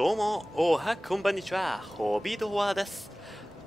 どうも、おはこんばんにちは、ホビドワです。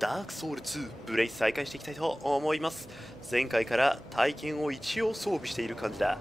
ダークソウル2、ブレイス再開していきたいと思います。前回から体験を一応装備している感じだ。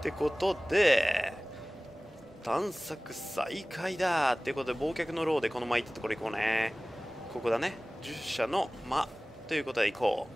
ってことで、探索再開だってことで、忘却のローでこの前行ったところ行こうね。ここだね。従者の間ということで行こ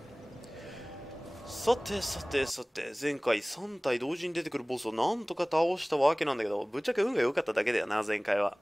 う。さてさてさて前回3体同時に出てくるボスをなんとか倒したわけなんだけどぶっちゃけ運が良かっただけだよな前回は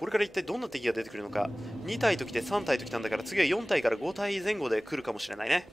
これから一体どんな敵が出てくるのか。2体と来て3体と来たんだから次は4体から5体前後で来るかもしれないね。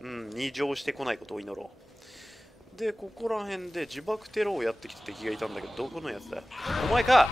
うん二乗してこないことを祈ろう。でここら辺で自爆テロをやってきた敵がいたんだけどどこのやつだ？お前か！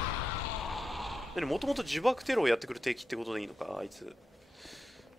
もともと自爆テロをやってくる敵ってことでいいのかあいつ。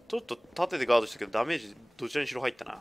ちょっと縦でガードしたけどダメージどちらにしろ入ったな。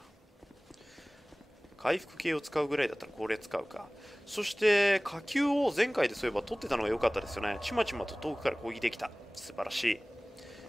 回復系を使うぐらいだったらこれ使うか。そして火球を前回でそういえば取ってたのが良かったですよね。ちまちまと遠くから攻撃できた。素晴らしい。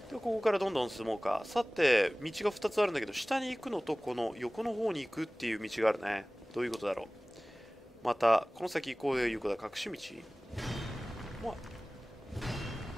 でここからどんどん進もうか。さて道が2つあるんだけど下に行くのとこの横の方に行くっていう道があるね。どういうことだろう。またこの先行こういうことは隠し道。まあ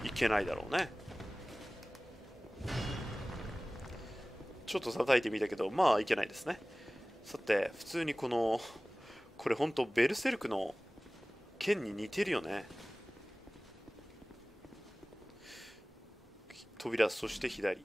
いけないだろうね。ちょっと叩いてみたけどまあいけないですね。さて普通にこのこれほんとベルセルクの剣に似てるよね。扉そして左。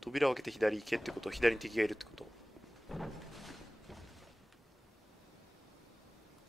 扉を開けて左行けってこと左に敵がいるってこと。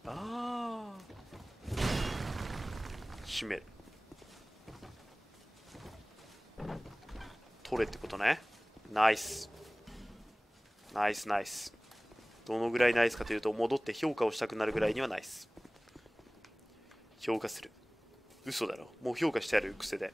ああ閉める。取れってことね。ナイス。ナイスナイスどのぐらいナイスかというと戻って評価をしたくなるぐらいにはナイス。評価する。嘘だろ。もう評価してある癖で。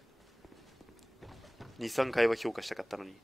23回は評価したかったのに。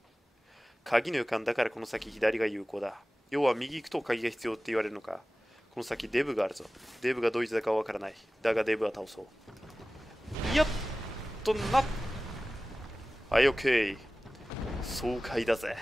鍵の予感だからこの先左が有効だ。要は右行くと鍵が必要って言われるのか。この先デブがあるぞ。デブがどいつだかわからない。だがデブは倒そう。やっとな。はいオッケー爽快だぜ。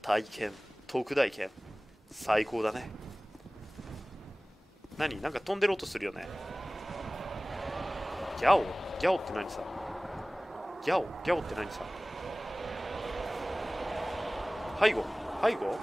体験。特大剣最高だね。何？なんか飛んでろうとするよね。ギャオ？ギャオって何さ？ギャオ？ギャオって何さ？背後？背後？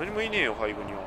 何もいねえよ背後には。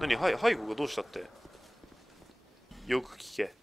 何？はい背後がどうしたって？よく聞け。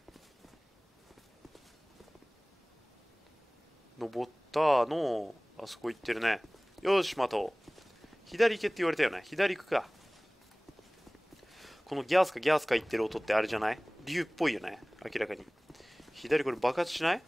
登ったのあそこ行ってるね。よし待とう。左行けって言われたよね。左行くか。このギャースかギャースか言ってる音ってあれじゃない？竜っぽいよね。明らかに。左これ爆発しない？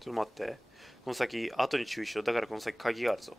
ちょっと待って。この先後に注意しろ。だからこの先鍵があるぞ。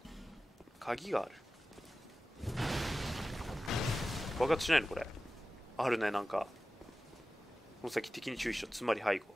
鍵がある？爆発しないのこれ？あるねなんか。この先敵に注意しろ。つまり背後。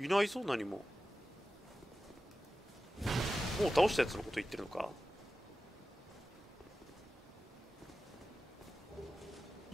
いないぞ何も。もう倒したやつのこと言ってるのか。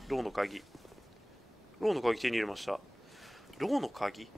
ローの鍵。ローの鍵手に入れました。ローの鍵？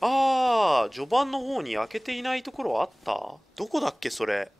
ああ序盤の方に開けていないところあった？どこだっけそれ？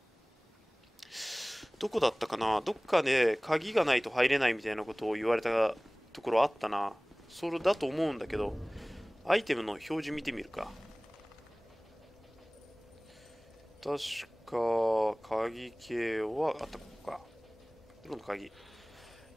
どこだったかな？どっかで鍵がないと入れないみたいなことを言われたところあったな。それだと思うんだけど。アイテムの表示見てみるか。確か鍵系はあったここか。この鍵。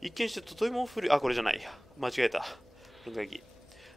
一見してとても古い。あこれじゃない。間違えた。この鍵。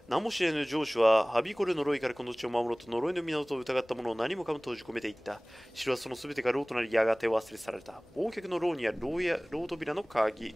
名も知れぬ上司ははびこる呪いからこの地を守ろうと呪いの源を疑った者を何もかも閉じ込めていった。城はその全てが牢となりやがて忘れ去られた。忘却の牢にある牢や牢扉の鍵。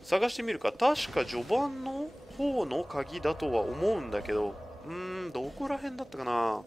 探してみるか。確か序盤の方の鍵だとは思うんだけど。うーんどこら辺だったかな？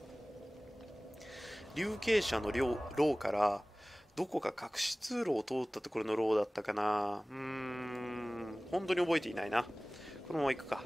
流刑者の牢からどこか隠し通路を通ったところの牢だったかな？うーん本当に覚えていないな。このまま行くか。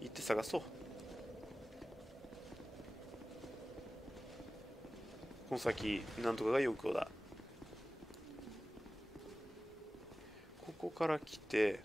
行って探そう。この先なんとかが有効だ。ここから来て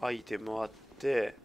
アイテムあって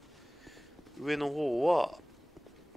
上の方は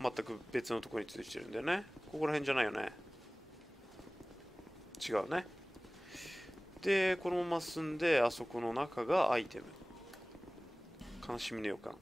全く別のところについてるんだよね。ここら辺じゃないよね。違うね。でこのまま進んであそこの中がアイテム。悲しみの予感。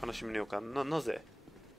悲しみの予感。ななぜ？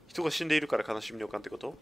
人が死んでいるから悲しみの予感ってこと？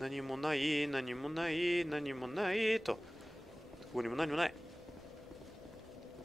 何もない何もない何もないと。ここにも何もない。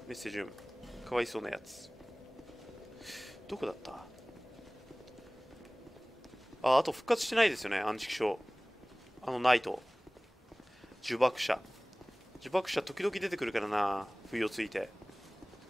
メッセージルームかわいそうなやつ。どこだった？ああと復活してないですよね暗畜症あのナイト。呪縛者。呪縛者時々出てくるからな不意をついて。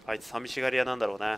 あいつ寂しがり屋なんだろうね。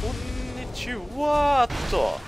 こんにちはっと。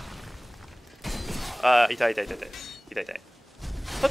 あー痛い痛い痛い痛い。痛い痛い。はっ。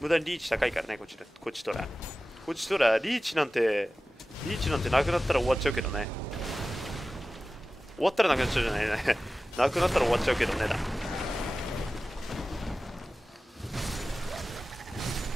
無駄にリーチ高いからねこっちこっちとら。こっちとらリーチなんてリーチなんてなくなったら終わっちゃうけどね。終わったらなくなっちゃうじゃないね。なくなったら終わっちゃうけどねだ。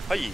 はい。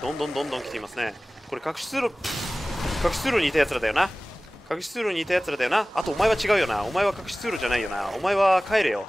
どんどんどんどん来ていますね。これ隠し通路隠し通路にいたやつらだよな。隠し通路にいたやつらだよな。あとお前は違うよな。お前は隠し通路じゃないよな。お前は帰れよ。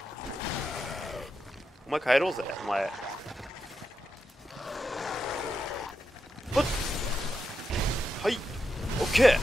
お前帰ろうぜお前ほっはいオッケー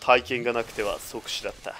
体験がなくては即死だった。は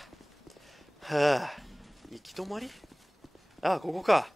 あ行き止まり？ああここか。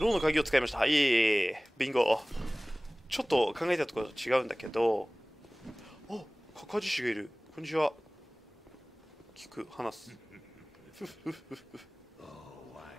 ローの鍵を使いました。はいビンゴ。ちょっと考えたところと違うんだけど。あカカジシがいる。こんにちは。聞く話す。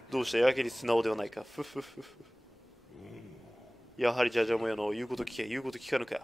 どうしたやけに素直ではないか。ふふふふ。やはりじゃじゃもよの言うこと聞け言うこと聞かぬか。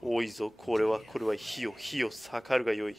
多いぞ。これはこれは火を火を盛るがよい。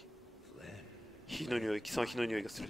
火の匂い貴様火の匂いがする。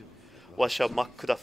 わしはマックダフ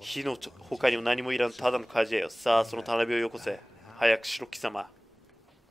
火の他にも何もいらんただの火事やよ。さあそのたなびをよこせ。早くしろ貴様。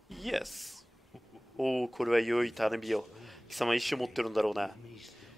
イエスおおこれは良いたなびよ。貴様一生持ってるんだろうな。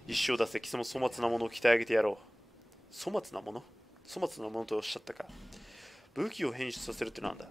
一生出せ。貴様粗末なものを鍛え上げてやろう。粗末なもの？粗末なものとおっしゃったか。武器を変質させるってなんだ？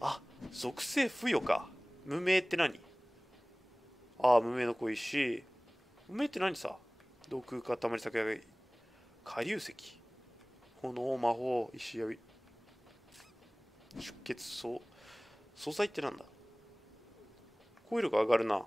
あ属性付与か。無名って何？ああ無名の小石無名って何さ？毒かたまり酒が下流石。炎魔法石やび出血素素材ってなんだ？コイルが上がるな。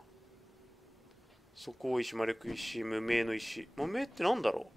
素行石魔力石無名の石。無名ってなんだろ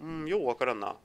う？うんようわからんな。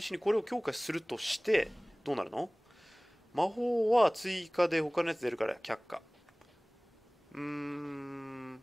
試しにこれを強化するとしてどうなるの魔法は追加で他のやつ出るから却下うーん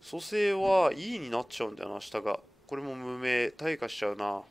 蘇生は E になっちゃうんだよな下がこれも無名退化しちゃうな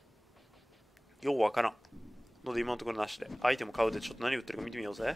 ようわからんので今のところなしでアイテム買うでちょっと何売ってるか見てみようぜ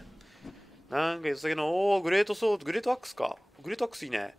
なんか良さげなおーグレートソードグレートアックスかグレートアックスいいね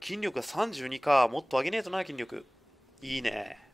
筋力が32かもっと上げねえとな筋力いいね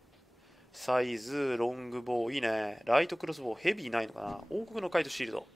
サイズロングボウいいね。ライトクロスボウヘビーないのかな。王国のカイトシールド。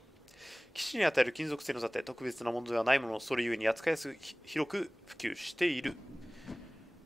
騎士に与える金属製の盾。特別なものではないものをそれゆえに扱いやすく広く普及している。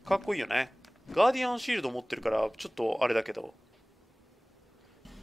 かっこいいよね。ガーディアンシールド持ってるからちょっとあれだけど。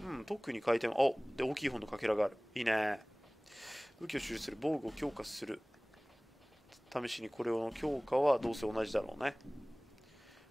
うん特に回転おで大きい方のかけらがある。いいね。武器を所持する。防具を強化する。試しにこれの強化はどうせ同じだろうね。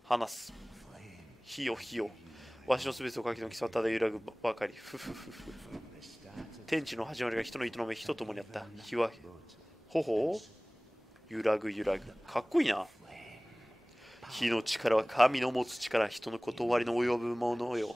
話す。火よ火よわしのすべてをかけの貴様ただ揺らぐばかり。天地の始まりが人の営み火と共にあった。火は頬揺らぐ揺らぐ。かっこいいな。火の力は神の持つ力人の断りの及ぶものよ。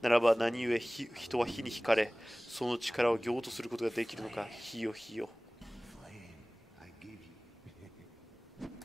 ならば何故人は火に惹かれその力を行とすることができるのか。火よ火よ。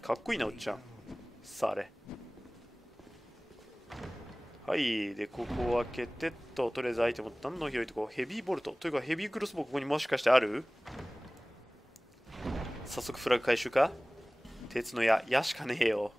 かっこいいなおっちゃん。さあれ。はいでここを開けてととりあえずアイテム何の広いとこヘビーボルト。というかヘビークロスボウここにもしかしてある？早速フラグ回収か？鉄の矢矢しかねえよ。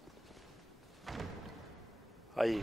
はい。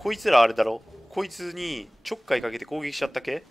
こいつらあれだろ？こいつにちょっかいかけて攻撃しちゃったっけ？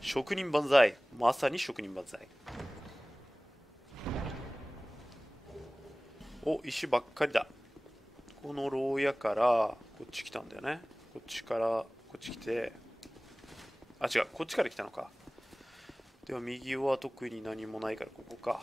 職人万歳。まさに職人万歳。お石ばっかりだ。この牢屋からこっち来たんだよね。こっちからこっち来て。あ違う。こっちから来たのか。では右は特に何もないからここか。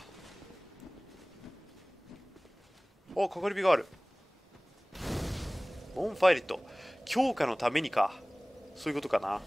あかかり火がある。ボンファイレット強化のためにか。そういうことかな。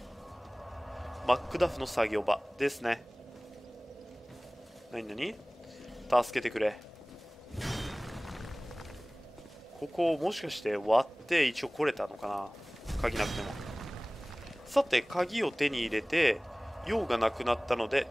マックダフの作業場ですね。何何？助けてくれ。ここをもしかして割って一応来れたのかな？鍵なくても。さて鍵を手に入れて用がなくなったので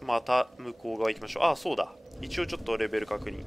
また向こう側行きましょう。あそうだ。一応ちょっとレベル確認。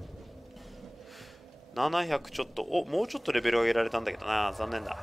700ちょっと。おもうちょっとレベル上げられたんだけどな。残念だ。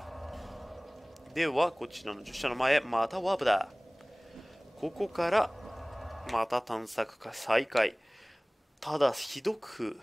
ではこちらの10社の前またワープだ。ここからまた探索か。再開。ただひどく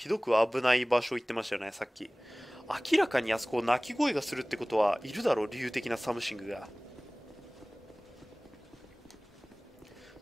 ひどく危ない場所行ってましたよねさっき。明らかにあそこ鳴き声がするってことはいるだろう竜的な something が。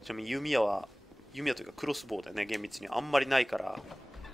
ちなみに弓矢は弓矢というかクロスボウだよね厳密に。あんまりないから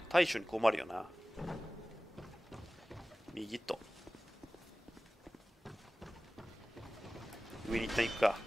対処に困るよな。右と。上に一旦行くか。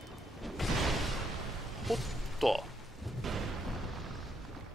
おっと。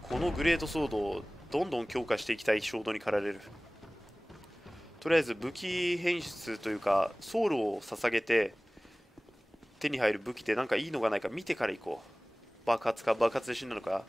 このグレートソードをどんどん強化していきたい衝動に駆られる。とりあえず武器変質というかソウルを捧げて手に入る武器でなんかいいのがないか見てから行こう。爆発か爆発で死んだのか。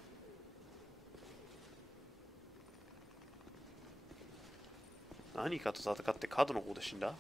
何かと戦って角の方で死んだ？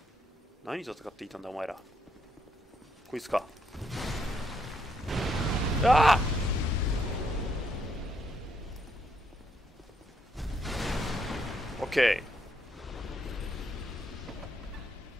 何と戦っていたんだお前ら。こいつか。ああオッケ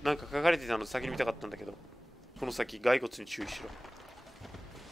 ーなんか書かれてたの先に見たかったんだけど。この先骸骨に注意しろ。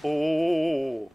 おーおーおー。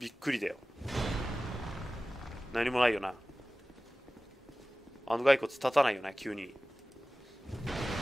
びっくりだよ。何もないよな。あの骸骨立たないよね急に。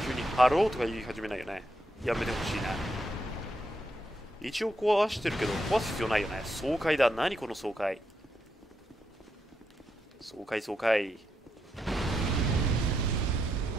急にハローとか言い始めないよね。やめてほしいな。一応壊してるけど壊す必要ないよね。爽快だ。何この爽快。爽快爽快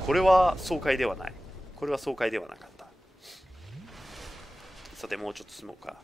これは爽快ではない。これは爽快ではなかった。さてもうちょっと進もうか。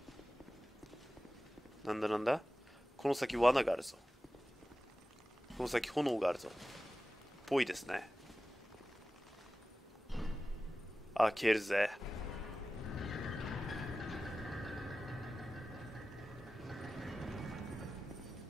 なんだなんだ？この先罠があるぞ。この先炎があるぞ。ぽいですね。開けるぜ。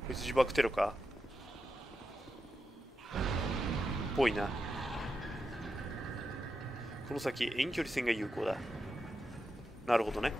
こいつ自爆テロか？ぽいな。この先遠距離戦が有効だ。なるほどね。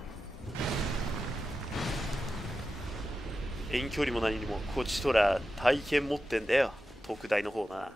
遠距離も何にもこっちとら体験持ってんだよ。特大の方な。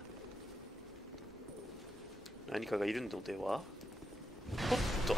何かがいるのでは。ほっと。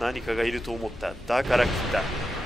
何かがいると思った。だから来た。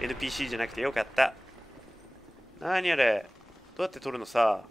NPC じゃなくてよかった。何あれ？どうやって取るのさ？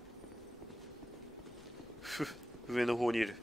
ふ上の方にいる。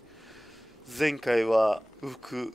前回は浮く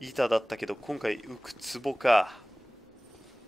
板だったけど今回浮く壺か。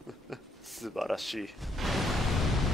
素晴らしい。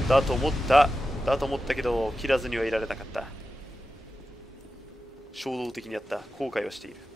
だと思った。だと思ったけど切らずにはいられなかった。衝動的にやった。後悔はしている。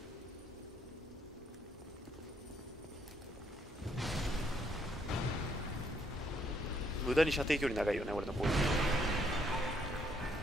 無駄に射程距離長いよね俺のボール。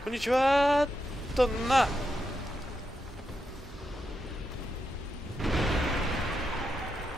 こんにちはとな。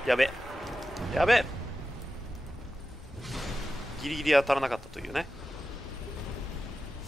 やべ。やべ。ギリギリ当たらなかったというね。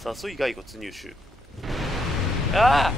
誘い骸骨入手。ああ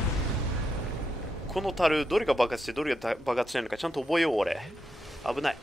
この樽どれが爆発してどれが爆発しないのかちゃんと覚えよう俺。危ない。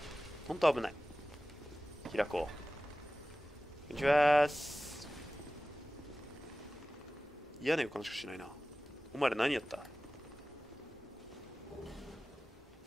ほんと危ない。開こう。こんにちは嫌な予感しかしないな。お前ら何やった？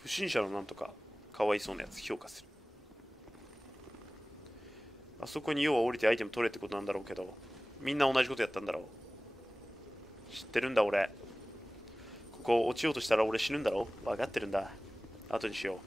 不審者のなんとかかわいそうなやつ評価する。あそこに要は降りてアイテム取れってことなんだろうけどみんな同じことやったんだろう。知ってるんだ俺。ここ落ちようとしたら俺死ぬんだろ分かってるんだ。後にしよ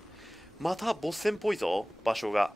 う。またボス戦っぽいぞ場所が。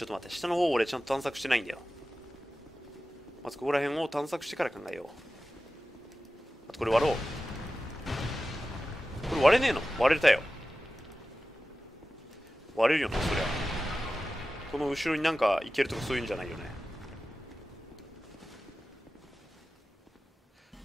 ちょっと待って下の方俺ちゃんと探索してないんだよ。まずここら辺を探索してから考えよう。あとこれ割ろう。これ割れねえの？割れたよ。割れるよなそりゃ。この後ろになんか行けるとかそういうんじゃないよね。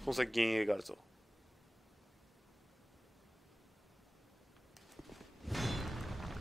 この先幻影があるぞ。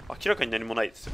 明らかに何もないですよ。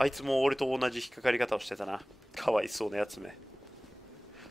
あいつも俺と同じ引っかかり方をしてたな。かわいそうなやつめ。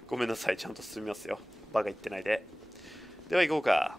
ごめんなさいちゃんと進みますよ。バカ言ってないで。では行こうか。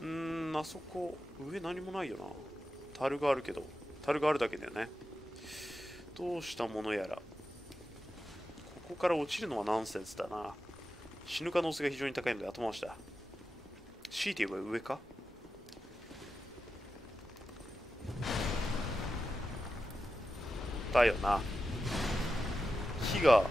うーんあそこ上何もないよな。樽があるけど。樽があるだけだよね。どうしたものやら。ここから落ちるのはナンセンスだな。死ぬ可能性が非常に高いので後回しだ。強いて言えば上か？だよな。火が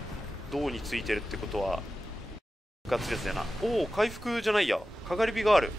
銅についてるってことはガツレツやな。おお回復じゃないや。かがり火がある。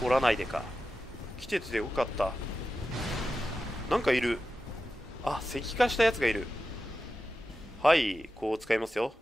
取らないでか。来ててよかった。なんかいる。あ石化したやつがいる。はいこう使いますよ。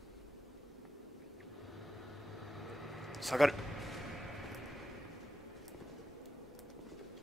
下がる。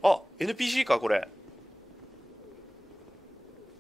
あ NPC かこれ。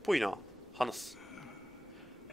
ぽいな話す。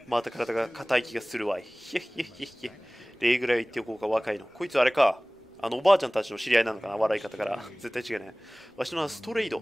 また体が硬い気がするわい。ひへひへひへひへ礼ぐらい言っておこうか若いの。こいつあれか。あのおばあちゃんたちの知り合いなのかな笑い方から。絶対違うね。わしの名はストレイド。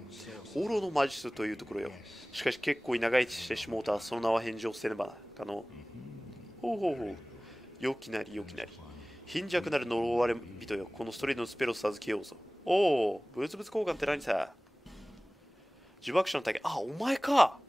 放浪の魔術というところよ。しかし結構長生きしてしもうたその名は返事をせねばかのほうほうほう。良きなり良きなり。貧弱なる呪われ人よ。このストレイドのスペルを授けようぞ。おお物々交換って何さ。呪縛者の体験。あお前か。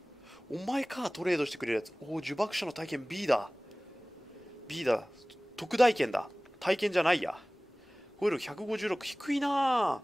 お前かトレードしてくれるやつ。おお呪縛者の体験 B だ。B だ。特大剣だ。体験じゃないや。これ156低いな。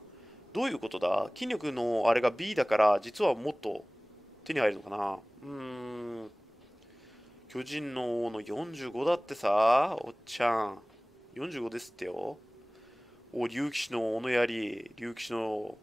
どういうことだ？筋力のあれが B だから実はもっと手に入るのかな。うーん。巨人の王の45だってさおっちゃん。45ですってよ。お竜騎士の小野槍。竜騎士の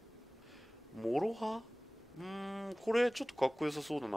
モロハうーんこれちょっとかっこよさそうだな。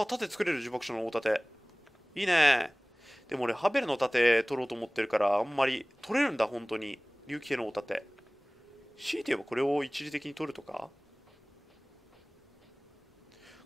あ盾作れる呪縛者の大盾。いいね。でも俺ハベルの盾取ろうと思ってるからあんまり取れるんだ本当に。竜騎兵の大盾。強いて言えばこれを一時的に取るとか？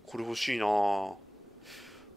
これ欲しいな。こ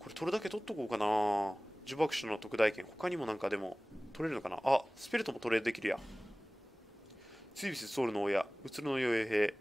れ取るだけ取っとこうかな。呪縛者の特大剣他にもなんかでも取れるのかな？あスペルトもトレードできるや。ツイビスソウルの親うつるの傭兵。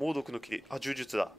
猛毒の霧あ柔術だ。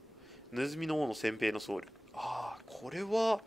ネズミの王の先兵のソウルああこれは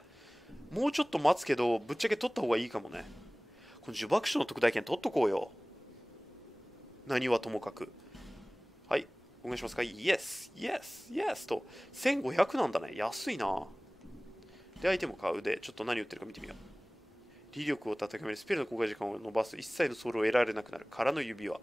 もうちょっと待つけどぶっちゃけ取った方がいいかもね。この呪縛者の特大剣取っとこうよ。何はともかく。はいお願いしますか。イエスイエスイエスと1500なんだね。安いな。でアイテムを買う。でちょっと何売ってるか見てみよう。威力を高める。スペルの効果時間を伸ばす。一切のソウルを得られなくなる。空の指輪。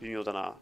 微妙だな。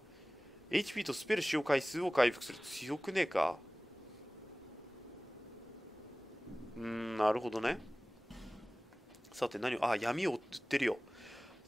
HP とスペル使用回数を回復する強くねえか？うーんなるほどね。さて何を？あ闇を売ってるよ。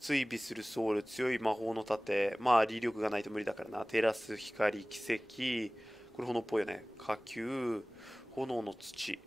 追尾するソウル強い魔法の盾。まあ利力がないと無理だからな。照らす光奇跡。これ炎っぽいよね。火球。炎の土。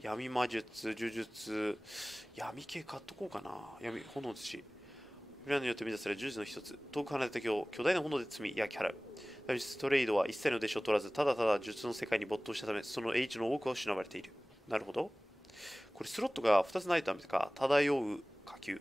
闇魔術呪術。闇系買っとこうかな。闇炎の土。裏によって生み出される呪術の一つ。遠く離れた今日巨大な炎で罪焼き払う。ダビストレイドは一切の弟子を取らずただただ術の世界に没頭したためその H の多くを失われている。なるほど。これスロットが2つないためか。漂う火球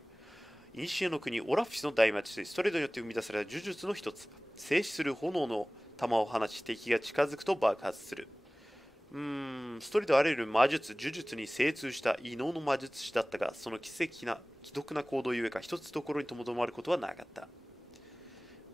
イニシエの国オラフィスの大魔術ストレートによって生み出された呪術の一つ。静止する炎の玉を放ち敵が近づくと爆発する。うーん。ストレートあらゆる魔術呪術に精通した異能の魔術師だったがその奇跡な奇毒な行動ゆえか一つところにともどまることはなかった。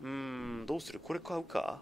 うーんどうする？これ買うか？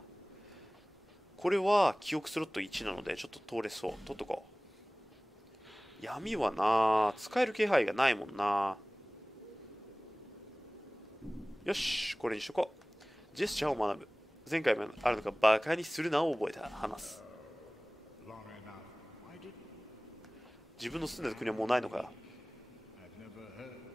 これは記憶スロット1なのでちょっと通れそう。取っとこう。闇はな使える気配がないもんな。よしこれにしとこう。ジェスチャーを学ぶ。前回もあるのかバカにするなを覚えた。話す。自分の住んでる国はもうないのか？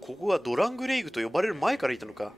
ここはドラングレイグと呼ばれる前からいたのか？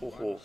方法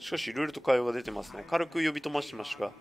しかしいろいろと会話が出てますね軽く呼び止ましてましたが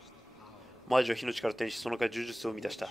魔女は火の力を手にしその間呪術を生み出した。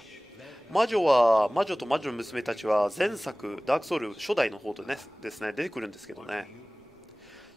魔女は魔女と魔女の娘たちは前作ダークソウル初代の方でねですね出てくるんですけどね。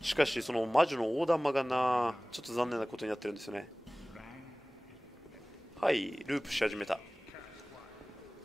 しかしその魔女の横断魔がなちょっと残念なことになってるんですよね。はいループし始めた。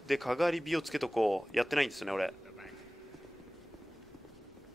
でかがり火をつけとこう。やってないんですよね俺。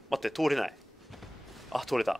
待って通れない。あ通れた。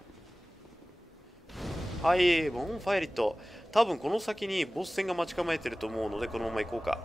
はいボンファイリット。多分この先にボス戦が待ち構えてると思うのでこのまま行こうか。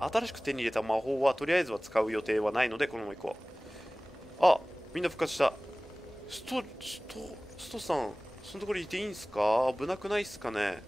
新しく手に入れた魔法はとりあえずは使う予定はないのでこのまま行こう。あみんな復活した。ストストストさんそのところにいていいんすか？危なくないっすかね？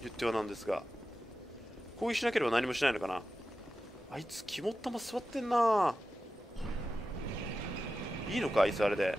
言ってはなんですが。攻撃しなければ何もしないのかな？あいつ肝っ玉座ってんな。いいのか？あいつあれで。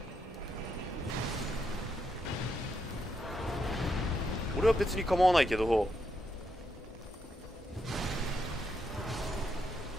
俺は別に構わないけど。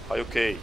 はい OK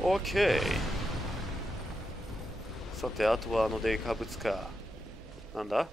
OK さてあとはあのデカブツかなんだ？こ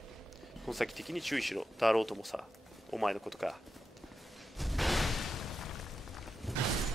の先的に注意しろ。だろうともさ。お前のことか。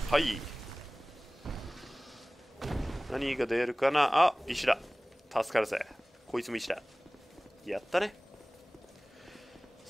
はい。何が出るかな？あ石だ助かるぜ。こいつも石だやったね。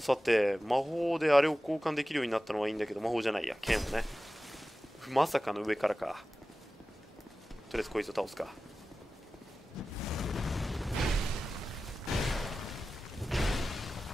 さて魔法であれを交換できるようになったのはいいんだけど魔法じゃないや。剣をね。まさかの上からか。とりあえずこいつを倒すか。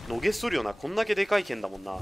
のげするよな。こんだけでかい剣だもんな。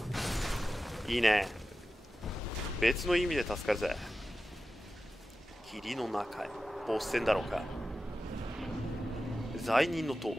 いいね。別の意味で助かるぜ。霧の中へ。ボス戦だろうか。罪人の塔。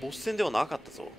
ボス戦ではなかったぞ。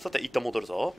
さて一旦戻るぞ。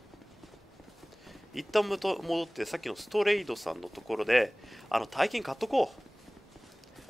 一旦戻ってさっきのストレイドさんのところであの体験買っとこ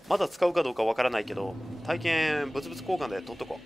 う。まだ使うかどうかわからないけど体験物々交換で取っとこ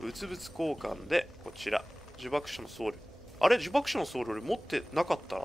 う。物々交換でこちら。呪縛者のソウルあれ？呪縛者のソウル俺持ってなかった？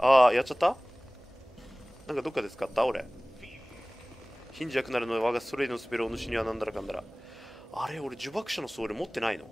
ああやっちゃった？なんかどっかで使った？俺。貧弱なるのは我がストレイのスペルお主にはなんだらかんだら。あれ俺呪縛者のソウル持ってないの？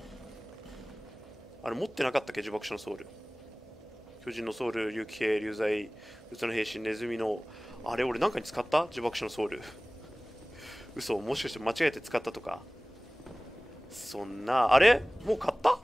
あれ持ってなかったっけ？呪縛者のソウル。巨人のソウル、竜気兵、流罪、うつの兵士、ネズミの。あれ俺なんかに使った？呪縛者のソウル。嘘もしかして間違えて使ったとか？そんな。あれもう買った？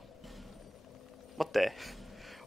待って。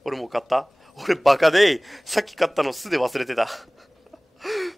俺もう買った。俺バカでいさっき買ったの素で忘れてた。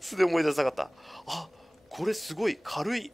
素で思い出さなかった。あこれすごい軽い。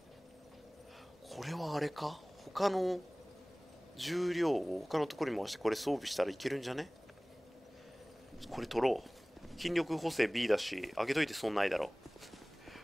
これはあれか？他の重量を他のところに回してこれ装備したらいけるんじゃね？これ取ろう。筋力補正 B だし上げといて損ないだろ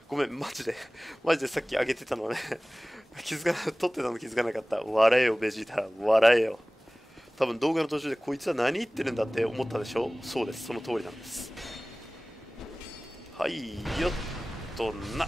ごめんマジでマジでさっき上げてたのね気づかな撮ってたの気づかなかった。笑えよベジータ。笑えよ。多分動画の途中でこいつは何言ってるんだって思ったでしょ？そうです。その通りなんです。はいよっとな。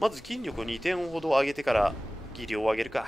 まず筋力を2点ほど上げてから技量を上げるか。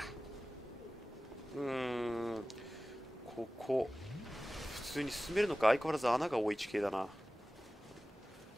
うーんここ普通に進めるのか相変わらず穴が多い地形だな。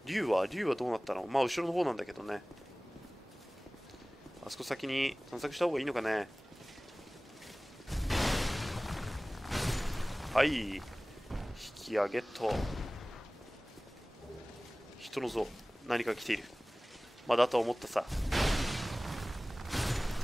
竜は竜はどうなったの？まあ後ろの方なんだけどね。あそこ先に探索した方がいいのかね。はい引き上げと。人の像何か来ている。まだと思ったさ。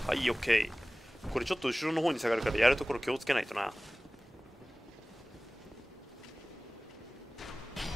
はい OK これちょっと後ろの方に下がるからやるところ気をつけないとな。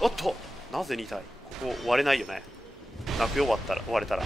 おっと！なぜ2体？ここ割れないよね。泣くよ終わったら。割れたら。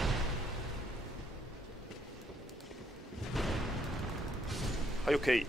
はい OK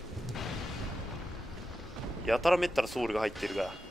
やたらめったらソウルが入ってるが。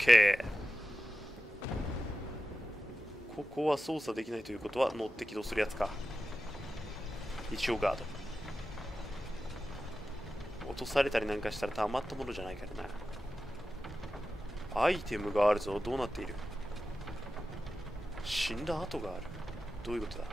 OK ここは操作できないということは乗って起動するやつか。一応ガード。落とされたりなんかしたらたまったものじゃないからな。アイテムがあるぞ。どうなっている？死んだ跡がある。どういうことだ？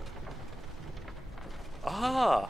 ああ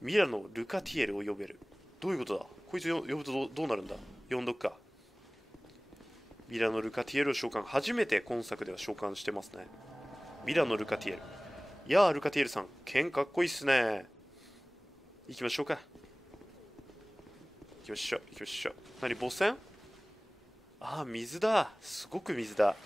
ミラのルカティエルを呼べる。どういうことだ？こいつ呼ぶとどうなるんだ？呼んどくか。ミラノ・ルカティエルを召喚。初めて今作では召喚してますね。ミラノ・ルカティエル。いやールカティエルさん剣かっこいいっすね。行きましょうか。行きましょう行きましょう何ボス戦？ああ水だ。すごく水だ。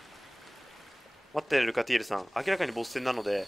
待ってルカティエルさん。明らかにボス戦なので。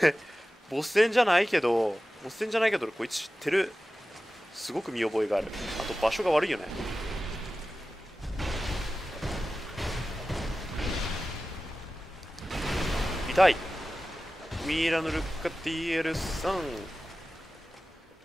ボス戦じゃないけどボス戦じゃないけどこいつ知ってる。すごく見覚えがある。あと場所が悪いよね。痛い。ミイラノ・ルカティエルさん。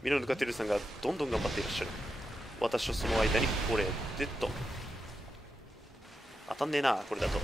ミラノ・ルカティエルさんがどんどん頑張っていらっしゃる。私とその間にこれでと。当たんねえなこれだと。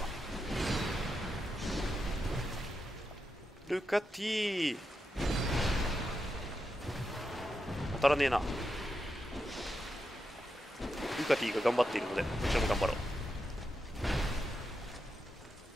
ルカティ。当たらねえな。カティが頑張っているのでこちらも頑張ろう。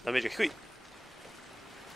ダメージが低い。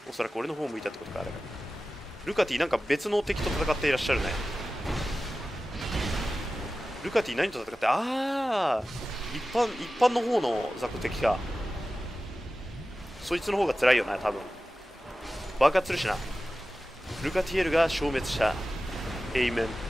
おそらく俺の方向いたってことかあれ。ルカティなんか別の敵と戦っていらっしゃるね。ルカティ何と戦ってああ一般一般の方の雑魚敵か。そいつの方が辛いよな多分。爆発するしな。ルカティエルが消滅したエイメン。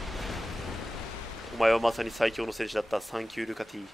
お前はまさに最強の戦士だった。サンキュールカティ。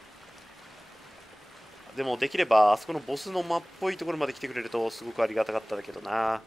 でもできればあそこのボスの間っぽいところまで来てくれるとすごくありがたかっただけどな。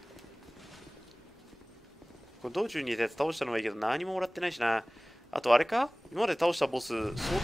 これ道中にいたやつ倒したのはいいけど何ももらってないしな。あとあれか？今まで倒したボス総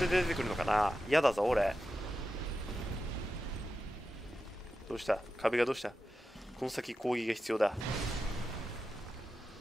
出で出てくるのかな？嫌だぞ俺。どうした？壁がどうした？この先攻撃が必要だ。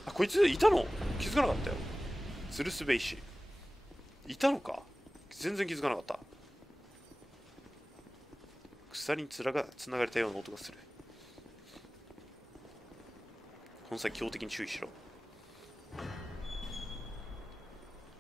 あこいついたの？気づかなかったよ。吊るすべ石。いたのか？全然気づかなかった。鎖につらがつながれたような音がする。この先強敵に注意しろ。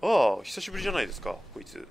ああ久しぶりじゃないですかこいつ。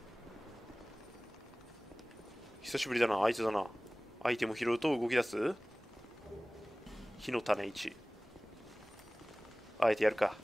久しぶりだなあいつだな。アイテムを拾うと動き出す？火の種1あえてやるか。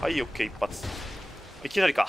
はいオッケー一発。いきなりか。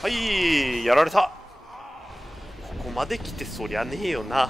はいやられた。ここまで来てそりゃねえよな。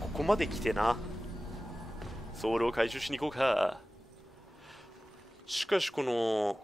ここまで来てな。ソウルを回収しに行こうか。しかしこの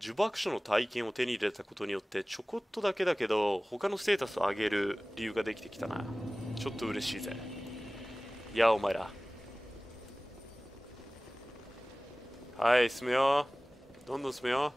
呪縛書の体験を手に入れたことによってちょこっとだけだけど他のステータスを上げる理由ができてきたな。ちょっと嬉しいぜ。いやお前ら。はい進むよどんどん進むよ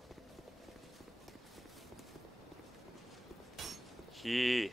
ひ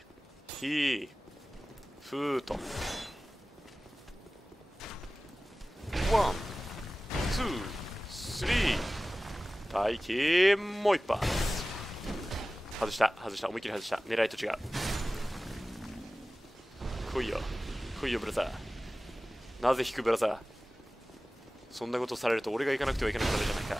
ひふーと one two three 待機もう一発外した外した思いっきり外した狙いと違う来いよ来いよ brother なぜ引く brother そんなことされると俺が行かなくてはいけなくなるじゃないか。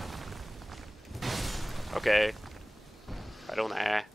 OK 帰ろうね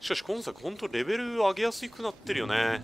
しかし今作本当レベル上げやすくなってるよね。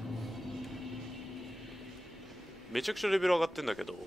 めちゃくちゃレベル上がってんだけど。うん。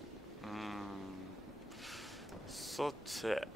さて。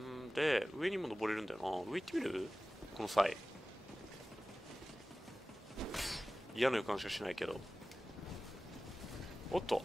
んで上にも登れるんだよな。上行ってみる？この際。嫌な予感しかしないけど。おっと。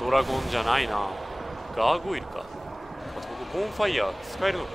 ドラゴンじゃないな。ガーゴイルか。あとここボンファイヤー使えるのか。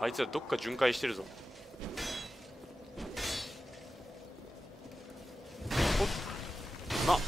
あいつらどっか巡回してるぞ。おっ。な。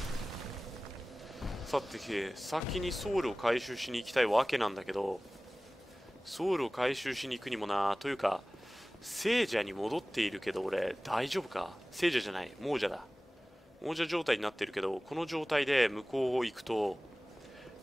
さて先にソウルを回収しに行きたいわけなんだけどソウルを回収しに行くにもな。というか聖者に戻っているけど俺大丈夫か？聖者じゃない。亡者だ。亡者状態になってるけどこの状態で向こうを行くと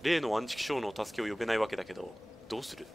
例のアンチキショーの助けを呼べないわけだけどどうする？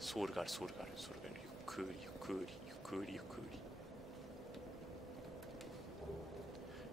ソウルがあるソウルがある。ソウルがある。ゆっくりゆっくりゆっくりゆっく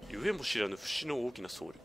りゆえも知らぬ節の大きなソウル。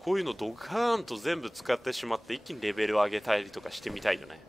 こういうのドカーンと全部使ってしまって一気にレベルを上げたりとかしてみたいよね。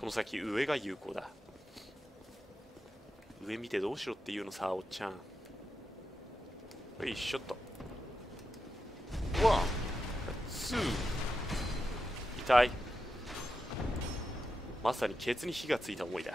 この先上が有効だ。上見てどうしろっていうのさおっちゃん。よいしょっと。ワンツー。痛い。まさにケツに火がついた思いだ。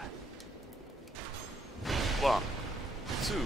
ワンツー。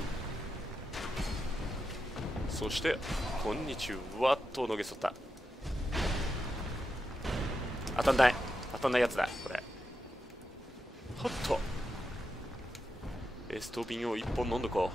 そしてこんにちはわっとのげそった。当たんない。当たんないやつだこれ。ほっと。エストビンを1本飲んどこ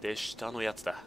う。で下のやつだ。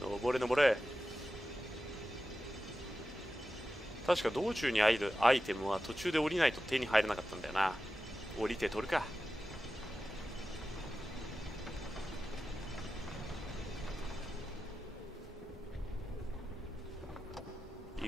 登れ登れ。確か道中にあるアイテムは途中で降りないと手に入らなかったんだよな。降りて取るか。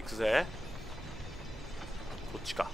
行くぜ。こっちか。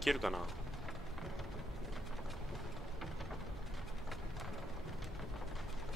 いけるかな。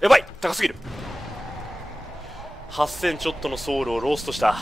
やばい！高すぎる。8000ちょっとのソウルをローストした。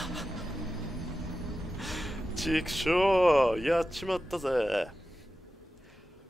チクショーやっちまったぜ。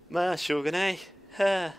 まあしょうがない。はあ。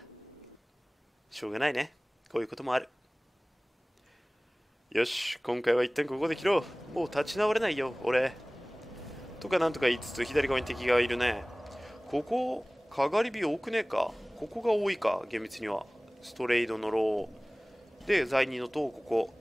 しょうがないね。こういうこともある。よし今回は一旦ここで切ろう。もう立ち直れないよ俺。とかなんとか言いつつ左側に敵がいるね。ここかがり火多くねえか？ここが多いか厳密には。ストレイドのローで罪人の塔ここ。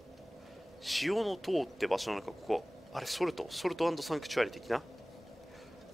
潮の塔って場所なのかここ。あれソルト？ソルトサンクチュアリ的な？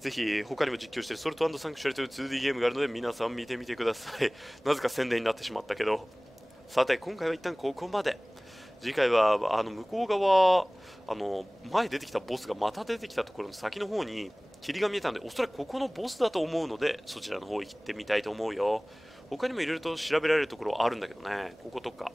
ぜひ他にも実況してるソルトサンクチュアリという 2D ゲームがあるので皆さん見てみてください。なぜか宣伝になってしまったけど。さて今回は一旦ここまで。次回はあの向こう側あの前出てきたボスがまた出てきたところの先の方に霧が見えたのでおそらくここのボスだと思うのでそちらの方行ってみたいと思うよ。他にもいろいろと調べられるところあるんだけどね。こことか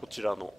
こちらの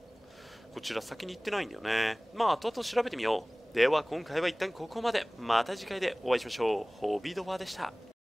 こちら先に行ってないんだよね。まあ後々調べてみよう。では今回は一旦ここまで。また次回でお会いしましょう。ホビドバでした。